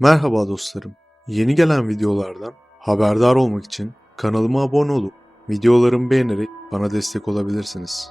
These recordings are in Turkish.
Merhaba dostlarım. Yeni gelen videolardan haberdar olmak için kanalıma abone olup videolarımı beğenerek bana destek olabilirsiniz.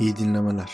İyi dinlemeler.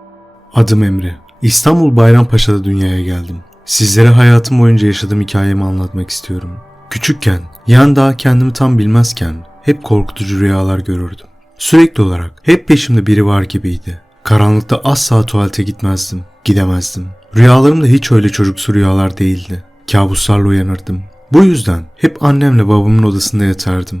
Adım Emre. İstanbul Bayrampaşa'da dünyaya geldim. Sizlere hayatım boyunca yaşadığım hikayemi anlatmak istiyorum. Küçükken, yani daha kendimi tam bilmezken hep korkutucu rüyalar görürdüm. Sürekli olarak hep peşimde biri var gibiydi. Karanlıkta asla tuvalete gitmezdim, gidemezdim. Rüyalarım da hiç öyle çocuksu rüyalar değildi. Kabuslarla uyanırdım. Bu yüzden hep annemle babamın odasında yatardım.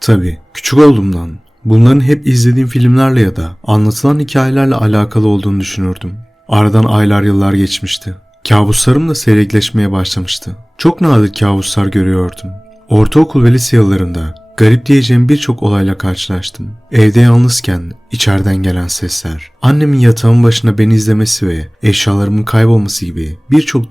Tabii küçük olduğumdan bunların hep izlediğim filmlerle ya da anlatılan hikayelerle alakalı olduğunu düşünürdüm. Aradan aylar yıllar geçmişti. Kabuslarım da seyrekleşmeye başlamıştı. Çok nadir kabuslar görüyordum. Ortaokul ve lise yıllarında garip diyeceğim birçok olayla karşılaştım. Evde yalnızken içeriden gelen sesler, annemin yatağın başına beni izlemesi ve eşyalarımın kaybolması gibi birçok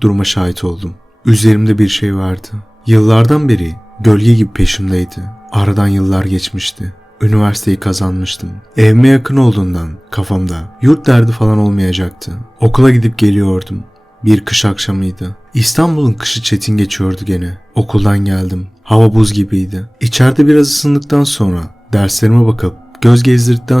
duruma şahit oldum. Üzerimde bir şey vardı. Yıllardan beri gölge gibi peşimdeydi. Aradan yıllar geçmişti. Üniversiteyi kazanmıştım. Evime yakın olduğundan kafamda yurt derdi falan olmayacaktı. Okula gidip geliyordum. Bir kış akşamıydı. İstanbul'un kışı çetin geçiyordu gene. Okuldan geldim. Hava buz gibiydi. İçeride biraz ısındıktan sonra derslerime bakıp göz gezdirdikten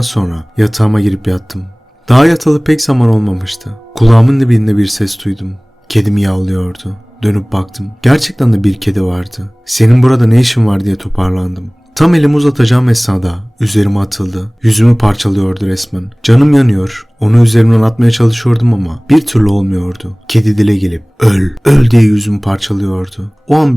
sonra yatağıma girip yattım. Daha yatalı pek zaman olmamıştı. Kulağımın dibinde bir ses duydum. Kedim yavlıyordu. Dönüp baktım. Gerçekten de bir kedi vardı. Senin burada ne işin var diye toparlandım. Tam elimi uzatacağım esnada üzerime atıldı. Yüzümü parçalıyordu resmen. Canım yanıyor. Onu üzerimden atmaya çalışıyordum ama bir türlü olmuyordu. Kedi dile gelip öl, öl diye yüzümü parçalıyordu. O an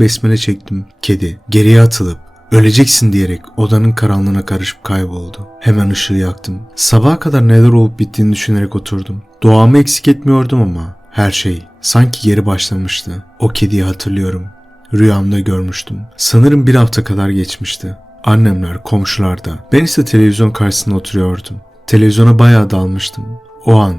besmele çektim. Kedi geriye atılıp Öleceksin diyerek odanın karanlığına karışıp kayboldu. Hemen ışığı yaktım. Sabaha kadar neler olup bittiğini düşünerek oturdum. Doğamı eksik etmiyordum ama her şey sanki geri başlamıştı. O kediyi hatırlıyorum. Rüyamda görmüştüm. Sanırım bir hafta kadar geçmişti. Annemler, komşular da. Ben ise televizyon karşısında oturuyordum. Televizyona bayağı dalmıştım. O an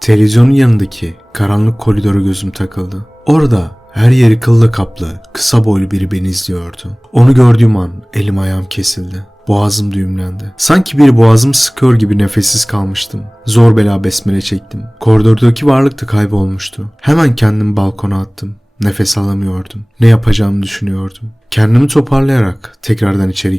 televizyonun yanındaki karanlık koridora gözüm takıldı. Orada her yeri kılla kaplı, kısa boylu biri beni izliyordu. Onu gördüğüm an elim ayağım kesildi. Boğazım düğümlendi. Sanki bir boğazım sıkıyor gibi nefessiz kalmıştım. Zor bela besmele çektim. Koridordaki varlık da kaybolmuştu. Hemen kendimi balkona attım. Nefes alamıyordum. Ne yapacağımı düşünüyordum. Kendimi toparlayarak tekrardan içeri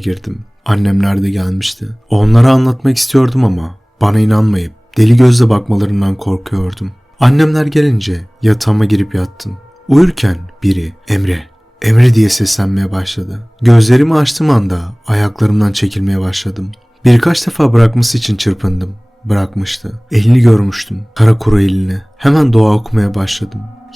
girdim. Annemler de gelmişti. Onlara anlatmak istiyordum ama bana inanmayıp deli gözle bakmalarından korkuyordum. Annemler gelince yatağıma girip yattım. Uyurken biri Emre, Emre diye seslenmeye başladı. Gözlerimi açtığım anda ayaklarımdan çekilmeye başladım. Birkaç defa bırakması için çırpındım. Bırakmıştı. Elini görmüştüm. Kara kuru elini. Hemen dua okumaya başladım.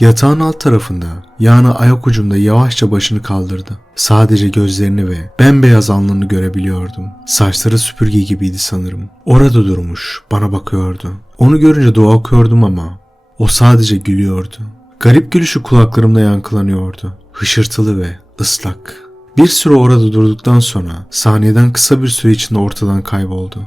Yatağın alt tarafında yani ayak ucunda yavaşça başını kaldırdı. Sadece gözlerini ve bembeyaz alnını görebiliyordum. Saçları süpürge gibiydi sanırım. Orada durmuş, bana bakıyordu. Onu görünce dua okuyordum ama o sadece gülüyordu. Garip gülüşü kulaklarımda yankılanıyordu. Hışırtılı ve ıslak. Bir süre orada durduktan sonra saniyeden kısa bir süre içinde ortadan kayboldu.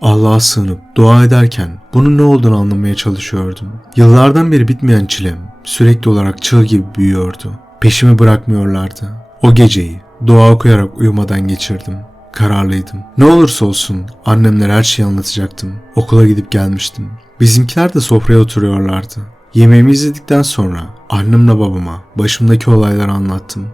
Allah'a sığınıp dua ederken bunun ne olduğunu anlamaya çalışıyordum. Yıllardan beri bitmeyen çilem sürekli olarak çığ gibi büyüyordu. Peşimi bırakmıyorlardı. O geceyi dua okuyarak uyumadan geçirdim. Kararlıydım. Ne olursa olsun annemler her şeyi anlatacaktım. Okula gidip gelmiştim. Bizimkiler de sofraya oturuyorlardı. Yemeğimi izledikten sonra annemle babama başımdaki olayları anlattım.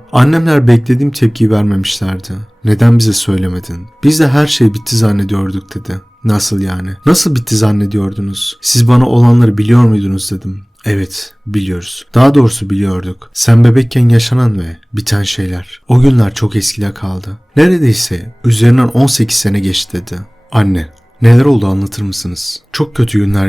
Annemler beklediğim tepkiyi vermemişlerdi. Neden bize söylemedin? Biz de her şey bitti zannediyorduk dedi. Nasıl yani? Nasıl bitti zannediyordunuz? Siz bana olanları biliyor muydunuz dedim. Evet, biliyoruz. Daha doğrusu biliyorduk. Sen bebekken yaşanan ve biten şeyler. O günler çok eskide kaldı. Neredeyse üzerinden 18 sene geçti dedi. Anne, neler oldu anlatır mısınız? Çok kötü günler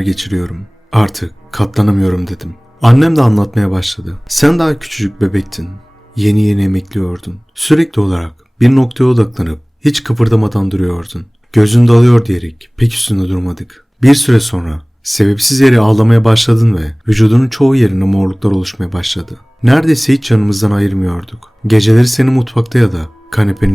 geçiriyorum. Artık katlanamıyorum dedim. Annem de anlatmaya başladı. Sen daha küçücük bebektin. Yeni yeni emekliyordun. Sürekli olarak bir noktaya odaklanıp hiç kıpırdamadan duruyordun. Gözün dalıyor diyerek pek üstünde durmadık. Bir süre sonra sebepsiz yere ağlamaya başladın ve vücudunun çoğu yerine morluklar oluşmaya başladı. Neredeyse hiç yanımızdan ayırmıyorduk. Geceleri seni mutfakta ya da kanepenin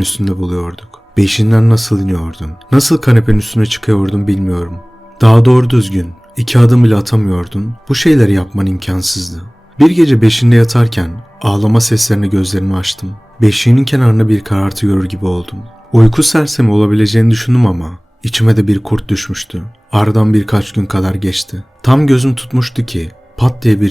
üstünde buluyorduk. Beşinden nasıl iniyordun? Nasıl kanepenin üstüne çıkıyordun bilmiyorum. Daha doğru düzgün iki adım bile atamıyordun. Bu şeyleri yapman imkansızdı. Bir gece beşinde yatarken ağlama seslerine gözlerimi açtım. Beşiğinin kenarına bir karartı görür gibi oldum. Uyku sersemi olabileceğini düşündüm ama içime de bir kurt düşmüştü. Aradan birkaç gün kadar geçti. Tam gözüm tutmuştu ki pat diye bir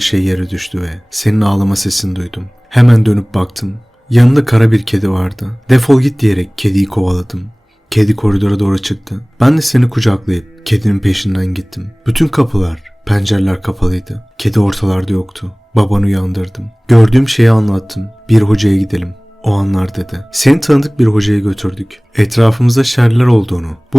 şey yere düştü ve senin ağlama sesini duydum. Hemen dönüp baktım. Yanında kara bir kedi vardı. Defol git diyerek kediyi kovaladım. Kedi koridora doğru çıktı. Ben de seni kucaklayıp kedinin peşinden gittim. Bütün kapılar, pencereler kapalıydı. Kedi ortalarda yoktu. Babanı uyandırdım. Gördüğüm şeyi anlattım. Bir hocaya gidelim. O anlar dedi. Seni tanıdık bir hocaya götürdük. Etrafımızda şerler olduğunu, bu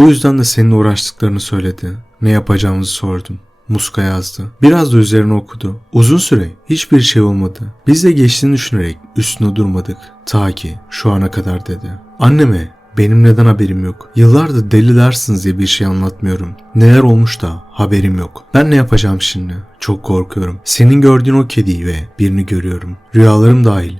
yüzden de seninle uğraştıklarını söyledi. Ne yapacağımızı sordum. Muska yazdı. Biraz da üzerine okudu. Uzun süre hiçbir şey olmadı. Biz de geçtiğini düşünerek üstüne durmadık. Ta ki şu ana kadar dedi. Anneme benim neden haberim yok? Yıllardır deli dersiniz diye bir şey anlatmıyorum. Neler olmuş da haberim yok. Ben ne yapacağım şimdi? Çok korkuyorum. Senin gördüğün o kediyi ve birini görüyorum. Rüyalarım dahil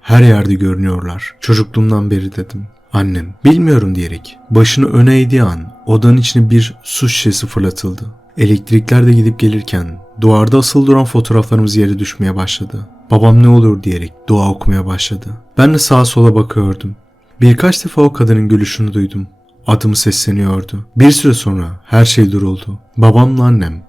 her yerde görünüyorlar. Çocukluğumdan beri dedim. Annem bilmiyorum diyerek başını öne eğdiği an odanın içine bir su şişesi fırlatıldı. Elektrikler de gidip gelirken duvarda asılı duran fotoğraflarımız yere düşmeye başladı. Babam ne olur diyerek dua okumaya başladı. Ben de sağa sola bakıyordum. Birkaç defa o kadının gülüşünü duydum. Adımı sesleniyordu. Bir süre sonra her şey duruldu. Babamla annem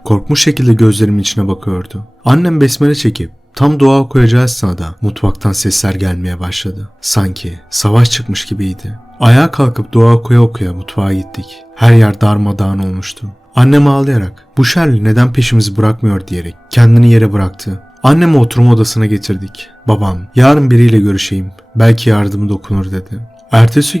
korkmuş şekilde gözlerimin içine bakıyordu. Annem besmele çekip tam dua okuyacağı esnada mutfaktan sesler gelmeye başladı. Sanki savaş çıkmış gibiydi. Ayağa kalkıp dua okuya okuya mutfağa gittik. Her yer darmadağın olmuştu. Annem ağlayarak bu Shirley neden peşimizi bırakmıyor diyerek kendini yere bıraktı. Annemi oturma odasına getirdik. Babam yarın biriyle görüşeyim belki yardımı dokunur dedi. Ertesi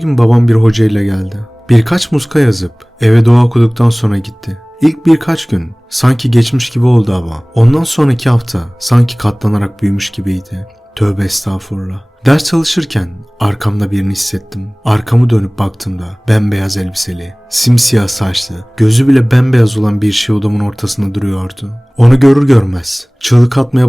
gün babam bir hocayla geldi. Birkaç muska yazıp eve dua okuduktan sonra gitti. İlk birkaç gün sanki geçmiş gibi oldu ama ondan sonraki hafta sanki katlanarak büyümüş gibiydi. Tövbe estağfurullah. Ders çalışırken arkamda birini hissettim. Arkamı dönüp baktığımda bembeyaz elbiseli, simsiyah saçlı, gözü bile bembeyaz olan bir şey odamın ortasında duruyordu. Onu görür görmez çığlık atmaya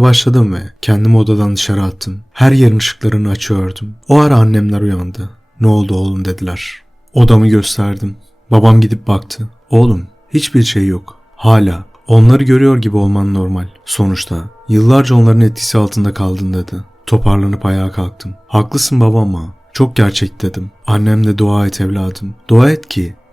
başladım ve kendimi odadan dışarı attım. Her yerin ışıklarını açıyordum. O ara annemler uyandı. Ne oldu oğlum dediler. Odamı gösterdim. Babam gidip baktı. Oğlum hiçbir şey yok. Hala onları görüyor gibi olman normal. Sonuçta yıllarca onların etkisi altında kaldın dedi. Toparlanıp ayağa kalktım. Haklısın baba ama çok gerçek dedim. Annem de dua et evladım. Dua et ki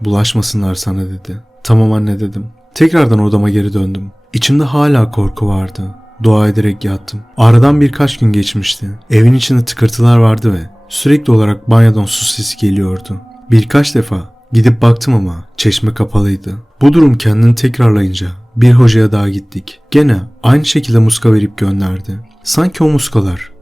bulaşmasınlar sana dedi. Tamam anne dedim. Tekrardan odama geri döndüm. İçimde hala korku vardı. Dua ederek yattım. Aradan birkaç gün geçmişti. Evin içinde tıkırtılar vardı ve sürekli olarak banyodan su sesi geliyordu. Birkaç defa gidip baktım ama çeşme kapalıydı. Bu durum kendini tekrarlayınca bir hocaya daha gittik. Gene aynı şekilde muska verip gönderdi. Sanki o muskalar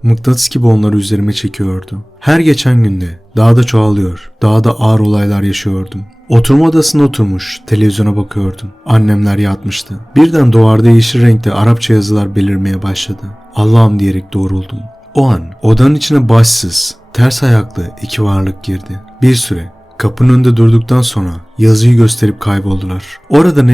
mıknatıs gibi onları üzerime çekiyordu. Her geçen günde daha da çoğalıyor, daha da ağır olaylar yaşıyordum. Oturma odasında oturmuş, televizyona bakıyordum. Annemler yatmıştı. Birden duvarda yeşil renkte Arapça yazılar belirmeye başladı. Allah'ım diyerek doğruldum. O an odanın içine başsız, ters ayaklı iki varlık girdi. Bir süre Kapının önünde durduktan sonra yazıyı gösterip kayboldular. Orada ne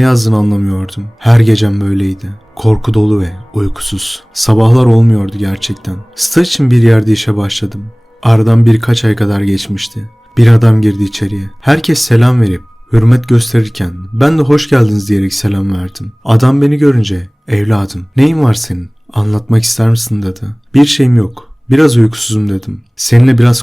yazdığını anlamıyordum. Her gecem böyleydi. Korku dolu ve uykusuz. Sabahlar olmuyordu gerçekten. Staj için bir yerde işe başladım. Aradan birkaç ay kadar geçmişti. Bir adam girdi içeriye. Herkes selam verip hürmet gösterirken ben de hoş geldiniz diyerek selam verdim. Adam beni görünce evladım neyin var senin? Anlatmak ister misin dedi. Bir şeyim yok. Biraz uykusuzum dedim. Seninle biraz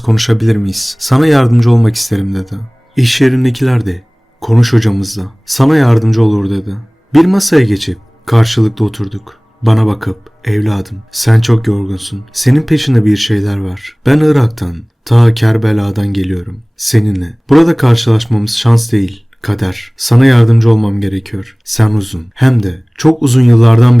konuşabilir miyiz? Sana yardımcı olmak isterim dedi. İş yerindekiler de konuş hocamızla. Sana yardımcı olur dedi. Bir masaya geçip karşılıklı oturduk. Bana bakıp evladım sen çok yorgunsun. Senin peşinde bir şeyler var. Ben Irak'tan ta Kerbela'dan geliyorum. Seninle. Burada karşılaşmamız şans değil. Kader. Sana yardımcı olmam gerekiyor. Sen uzun. Hem de çok uzun yıllardan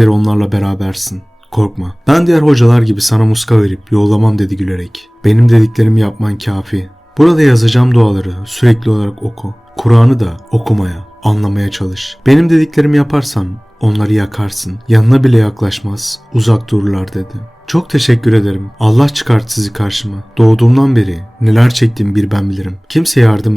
beri onlarla berabersin. Korkma. Ben diğer hocalar gibi sana muska verip yollamam dedi gülerek. Benim dediklerimi yapman kafi. Burada yazacağım duaları sürekli olarak oku. Kur'an'ı da okumaya, anlamaya çalış. Benim dediklerimi yaparsan onları yakarsın. Yanına bile yaklaşmaz, uzak dururlar dedi. Çok teşekkür ederim. Allah çıkart sizi karşıma. Doğduğumdan beri neler çektiğimi bir ben bilirim. Kimse yardım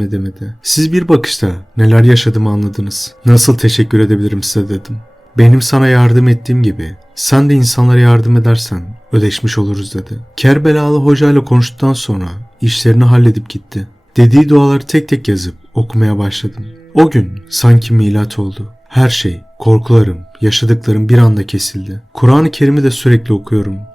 edemedi. Siz bir bakışta neler yaşadığımı anladınız. Nasıl teşekkür edebilirim size dedim. Benim sana yardım ettiğim gibi sen de insanlara yardım edersen ödeşmiş oluruz dedi. Kerbelalı hocayla konuştuktan sonra işlerini halledip gitti. Dediği duaları tek tek yazıp okumaya başladım. O gün sanki milat oldu. Her şey, korkularım, yaşadıklarım bir anda kesildi. Kur'an-ı Kerim'i de sürekli okuyorum.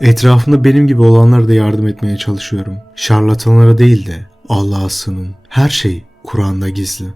Etrafımda benim gibi olanlara da yardım etmeye çalışıyorum. Şarlatanlara değil de Allah'a sığının. Her şey Kur'an'da gizli.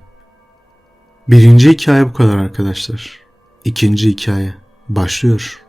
Birinci hikaye bu kadar arkadaşlar. İkinci hikaye başlıyor.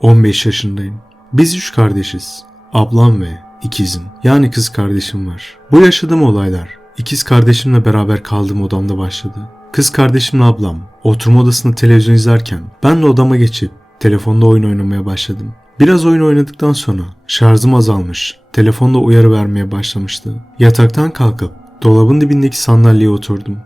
15 yaşındayım. Biz üç kardeşiz. Ablam ve ikizim. Yani kız kardeşim var. Bu yaşadığım olaylar ikiz kardeşimle beraber kaldığım odamda başladı. Kız kardeşimle ablam oturma odasında televizyon izlerken ben de odama geçip telefonda oyun oynamaya başladım. Biraz oyun oynadıktan sonra şarjım azalmış. Telefonda uyarı vermeye başlamıştı. Yataktan kalkıp dolabın dibindeki sandalyeye oturdum.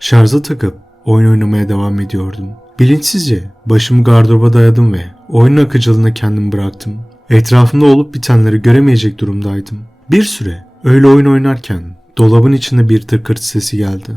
Şarja takıp oyun oynamaya devam ediyordum. Bilinçsizce başımı gardıroba dayadım ve oyunun akıcılığına kendimi bıraktım. Etrafımda olup bitenleri göremeyecek durumdaydım. Bir süre öyle oyun oynarken dolabın içinde bir tıkırtı sesi geldi.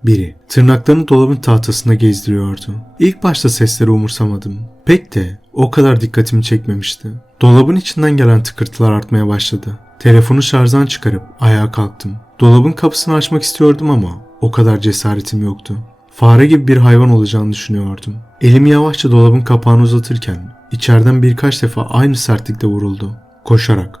Biri tırnaklarını dolabın tahtasına gezdiriyordu. İlk başta sesleri umursamadım. Pek de o kadar dikkatimi çekmemişti. Dolabın içinden gelen tıkırtılar artmaya başladı. Telefonu şarjdan çıkarıp ayağa kalktım. Dolabın kapısını açmak istiyordum ama o kadar cesaretim yoktu. Fare gibi bir hayvan olacağını düşünüyordum. Elimi yavaşça dolabın kapağını uzatırken içeriden birkaç defa aynı sertlikte vuruldu. Koşarak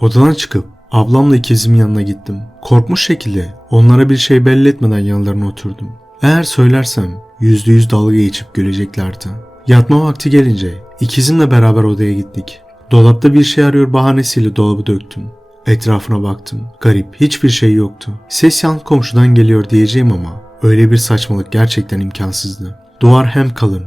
odadan çıkıp ablamla ikizimin yanına gittim. Korkmuş şekilde onlara bir şey belli etmeden yanlarına oturdum. Eğer söylersem yüzde yüz dalga geçip güleceklerdi. Yatma vakti gelince ikizimle beraber odaya gittik. Dolapta bir şey arıyor bahanesiyle dolabı döktüm. Etrafına baktım. Garip, hiçbir şey yoktu. Ses yan komşudan geliyor diyeceğim ama öyle bir saçmalık gerçekten imkansızdı. Duvar hem kalın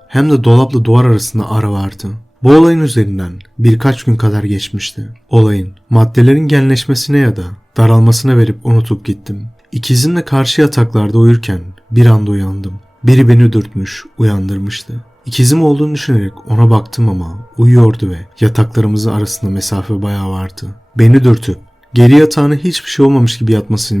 hem de dolapla duvar arasında ara vardı. Bu olayın üzerinden birkaç gün kadar geçmişti. Olayın maddelerin genleşmesine ya da daralmasına verip unutup gittim. İkizimle karşı yataklarda uyurken bir anda uyandım. Biri beni dürtmüş, uyandırmıştı. İkizim olduğunu düşünerek ona baktım ama uyuyordu ve yataklarımızın arasında mesafe bayağı vardı. Beni dürtüp geri yatağına hiçbir şey olmamış gibi yatmasının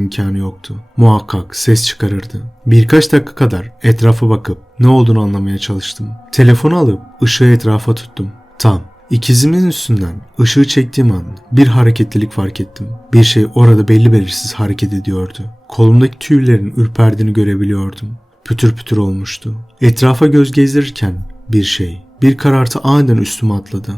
imkanı yoktu. Muhakkak ses çıkarırdı. Birkaç dakika kadar etrafa bakıp ne olduğunu anlamaya çalıştım. Telefonu alıp ışığı etrafa tuttum. Tam İkizimin üstünden ışığı çektiğim an bir hareketlilik fark ettim. Bir şey orada belli belirsiz hareket ediyordu. Kolumdaki tüylerin ürperdiğini görebiliyordum. Pütür pütür olmuştu. Etrafa göz gezdirirken bir şey, bir karartı aniden üstüme atladı.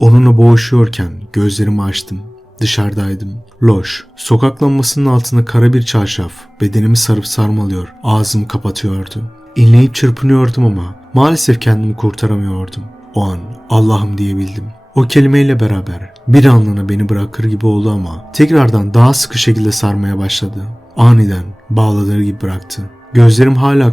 Onunla boğuşuyorken gözlerimi açtım. Dışarıdaydım. Loş, sokak lambasının altında kara bir çarşaf bedenimi sarıp sarmalıyor, ağzımı kapatıyordu. İnleyip çırpınıyordum ama maalesef kendimi kurtaramıyordum. O an Allah'ım diyebildim. O kelimeyle beraber bir anlığına beni bırakır gibi oldu ama tekrardan daha sıkı şekilde sarmaya başladı. Aniden bağladığı gibi bıraktı. Gözlerim hala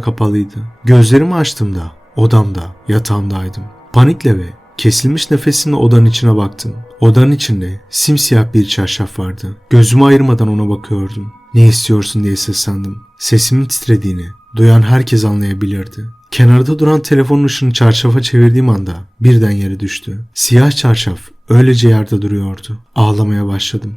kapalıydı. Gözlerimi açtığımda odamda, yatağımdaydım. Panikle ve kesilmiş nefesimle odanın içine baktım. Odanın içinde simsiyah bir çarşaf vardı. Gözümü ayırmadan ona bakıyordum. Ne istiyorsun diye seslendim. Sesimin titrediğini duyan herkes anlayabilirdi. Kenarda duran telefonun ışığını çarşafa çevirdiğim anda birden yere düştü. Siyah çarşaf öylece yerde duruyordu. Ağlamaya başladım.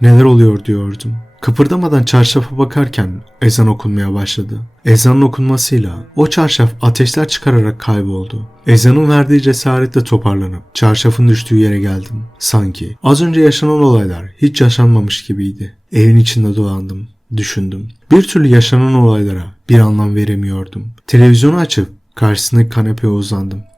Neler oluyor diyordum. Kıpırdamadan çarşafa bakarken ezan okunmaya başladı. Ezanın okunmasıyla o çarşaf ateşler çıkararak kayboldu. Ezanın verdiği cesaretle toparlanıp çarşafın düştüğü yere geldim. Sanki az önce yaşanan olaylar hiç yaşanmamış gibiydi. Evin içinde dolandım. Düşündüm. Bir türlü yaşanan olaylara bir anlam veremiyordum. Televizyonu açıp karşısındaki kanepeye uzandım.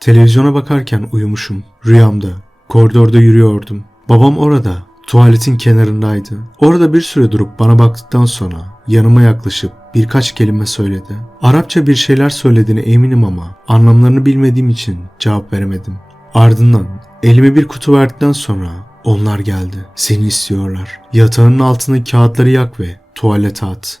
Televizyona bakarken uyumuşum. Rüyamda. Koridorda yürüyordum. Babam orada. Tuvaletin kenarındaydı. Orada bir süre durup bana baktıktan sonra yanıma yaklaşıp birkaç kelime söyledi. Arapça bir şeyler söylediğine eminim ama anlamlarını bilmediğim için cevap veremedim. Ardından elime bir kutu verdikten sonra onlar geldi. Seni istiyorlar. Yatağının altındaki kağıtları yak ve tuvalete at.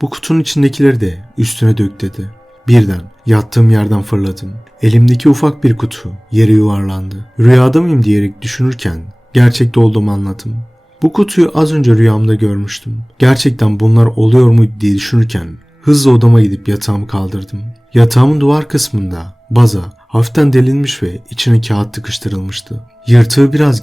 Bu kutunun içindekileri de üstüne dök dedi. Birden yattığım yerden fırladım. Elimdeki ufak bir kutu yere yuvarlandı. Rüyada mıyım diyerek düşünürken gerçekte olduğumu anladım. Bu kutuyu az önce rüyamda görmüştüm. Gerçekten bunlar oluyor mu diye düşünürken hızla odama gidip yatağımı kaldırdım. Yatağımın duvar kısmında baza hafiften delinmiş ve içine kağıt tıkıştırılmıştı. Yırtığı biraz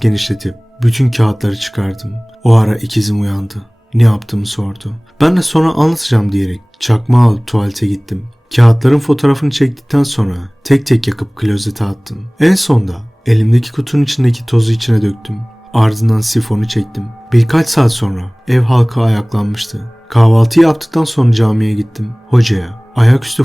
genişletip bütün kağıtları çıkardım. O ara ikizim uyandı. Ne yaptığımı sordu. Ben de sonra anlatacağım diyerek çakmağı alıp tuvalete gittim. Kağıtların fotoğrafını çektikten sonra tek tek yakıp klozete attım. En sonda elimdeki kutunun içindeki tozu içine döktüm. Ardından sifonu çektim. Birkaç saat sonra ev halkı ayaklanmıştı. Kahvaltı yaptıktan sonra camiye gittim. Hocaya ayaküstü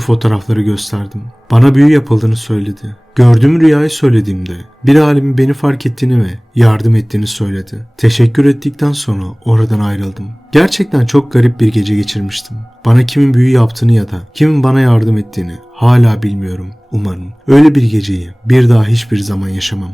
fotoğrafları gösterdim. Bana büyü yapıldığını söyledi. Gördüğüm rüyayı söylediğimde bir alimin beni fark ettiğini ve yardım ettiğini söyledi. Teşekkür ettikten sonra oradan ayrıldım. Gerçekten çok garip bir gece geçirmiştim. Bana kimin büyü yaptığını ya da kimin bana yardım ettiğini hala bilmiyorum. Umarım öyle bir geceyi bir daha hiçbir zaman yaşamam.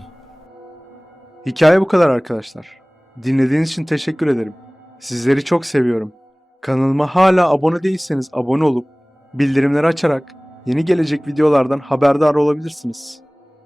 Hikaye bu kadar arkadaşlar. Dinlediğiniz için teşekkür ederim. Sizleri çok seviyorum. Kanalıma hala abone değilseniz abone olup bildirimleri açarak yeni gelecek videolardan haberdar olabilirsiniz.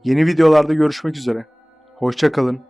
Yeni videolarda görüşmek üzere. Hoşça kalın.